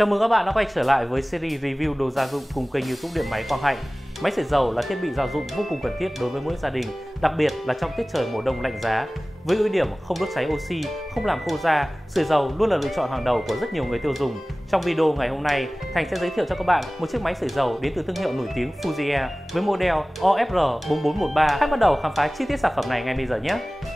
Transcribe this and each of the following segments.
Chào mừng các bạn đã quay trở lại với series review đồ gia dụng cùng kênh youtube Điện Máy Quang Hạnh. Máy sưởi dầu là thiết bị gia dụng vô cùng cần thiết đối với mỗi gia đình, đặc biệt là trong tiết trời mùa đông lạnh giá. Với ưu điểm không đốt cháy oxy, không làm khô da, sưởi dầu luôn là lựa chọn hàng đầu của rất nhiều người tiêu dùng. Trong video ngày hôm nay, Thành sẽ giới thiệu cho các bạn một chiếc máy sưởi dầu đến từ thương hiệu nổi tiếng Fuji Air với model OFR4413. Hãy bắt đầu khám phá chi tiết sản phẩm này ngay bây giờ nhé!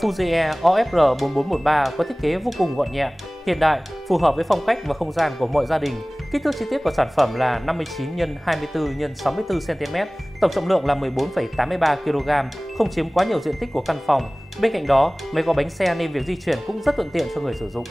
Fuji Air OFR4413 có thiết kế vô cùng gọn nhẹ, hiện đại, phù hợp với phong cách và không gian của mọi gia đình. Kích thước chi tiết của sản phẩm là 59 x 24 x 64 cm, tổng trọng lượng là 14,83 kg, không chiếm quá nhiều diện tích của căn phòng. Bên cạnh đó, máy có bánh xe nên việc di chuyển cũng rất thuận tiện cho người sử dụng.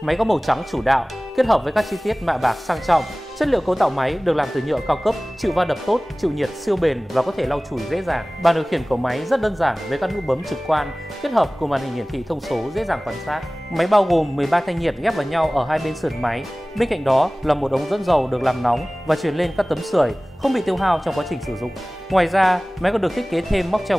Máy có màu trắng chủ đạo, kết hợp với các chi tiết mạ bạc sang trọng. Chất liệu cấu tạo máy được làm từ nhựa cao cấp, chịu va đập tốt, chịu nhiệt siêu bền và có thể lau chùi dễ dàng. Bàn điều khiển của máy rất đơn giản với các nút bấm trực quan, kết hợp cùng màn hình hiển thị thông số dễ dàng quan sát. Máy bao gồm 13 thanh nhiệt ghép vào nhau ở hai bên sườn máy. Bên cạnh đó là một ống dẫn dầu được làm nóng và truyền lên các tấm sưởi, không bị tiêu hao trong quá trình sử dụng. Ngoài ra, máy còn được thiết kế thêm móc treo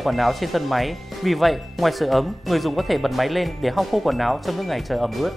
quần áo trên thân máy. Vì vậy, ngoài sưởi ấm, người dùng có thể bật máy lên để hong khô quần áo trong những ngày trời ẩm ướt.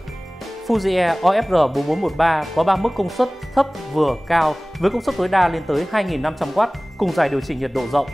Fuji Air OFR4413 có 3 mức công suất thấp, vừa, cao với công suất tối đa lên tới 2.500W cùng dài điều chỉnh nhiệt độ rộng.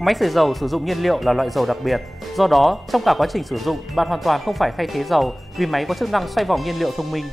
Máy sưởi dầu sử dụng nhiên liệu là loại dầu đặc biệt, do đó trong cả quá trình sử dụng bạn hoàn toàn không phải thay thế dầu vì máy có chức năng xoay vòng nhiên liệu thông minh.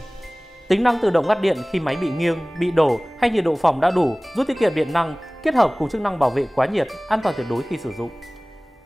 Tính năng tự động ngắt điện khi máy bị nghiêng, bị đổ hay nhiệt độ phòng đã đủ giúp tiết kiệm điện năng kết hợp cùng chức năng bảo vệ quá nhiệt, an toàn tuyệt đối khi sử dụng.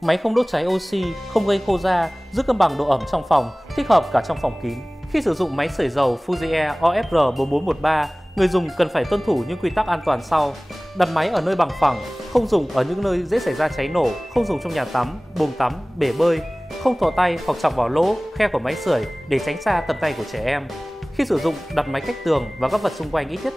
Máy không đốt cháy oxy, không gây khô da, giữ cân bằng độ ẩm trong phòng, thích hợp cả trong phòng kín. Khi sử dụng máy sưởi dầu Fuji Air OFR4413, người dùng cần phải tuân thủ những quy tắc an toàn sau. Đặt máy ở nơi bằng phẳng, không dùng ở những nơi dễ xảy ra cháy nổ, không dùng trong nhà tắm, bồn tắm, bể bơi, không thò tay hoặc chọc vào lỗ, khe của máy sưởi để tránh xa tầm tay của trẻ em. Khi sử dụng, đặt máy cách tường và các vật xung quanh ít nhất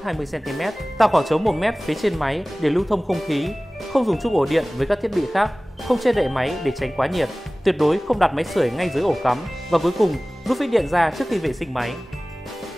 20cm, tạo khoảng trống 1 mét phía trên máy để lưu thông không khí, không dùng chung ổ điện với các thiết bị khác, không che đậy máy để tránh quá nhiệt, tuyệt đối không đặt máy sưởi ngay dưới ổ cắm và cuối cùng rút phích điện ra trước khi vệ sinh máy.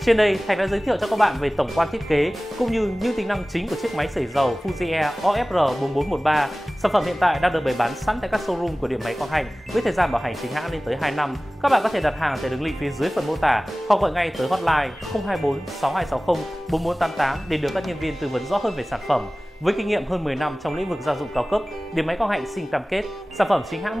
Trên đây, Thành đã giới thiệu cho các bạn về tổng quan thiết kế cũng như những tính năng chính của chiếc máy sưởi dầu Fuji Air OFR4413. Sản phẩm hiện tại đang được bày bán sẵn tại các showroom của điểm máy Quang Hành với thời gian bảo hành chính hãng lên tới 2 năm. Các bạn có thể đặt hàng tại đường link phía dưới phần mô tả hoặc gọi ngay tới hotline 024 6260 4488 để được các nhân viên tư vấn rõ hơn về sản phẩm. Với kinh nghiệm hơn 10 năm trong lĩnh vực gia dụng cao cấp, điện máy Quang Hạnh xin cam kết sản phẩm chính hãng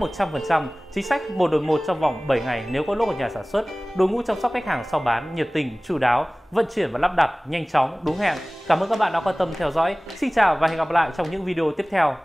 100%, chính sách một đổi một trong vòng 7 ngày nếu có lỗi của nhà sản xuất, đội ngũ chăm sóc khách hàng sau bán nhiệt tình, chu đáo, vận chuyển và lắp đặt nhanh chóng, đúng hẹn. Cảm ơn các bạn đã quan tâm theo dõi. Xin chào và hẹn gặp lại trong những video tiếp theo.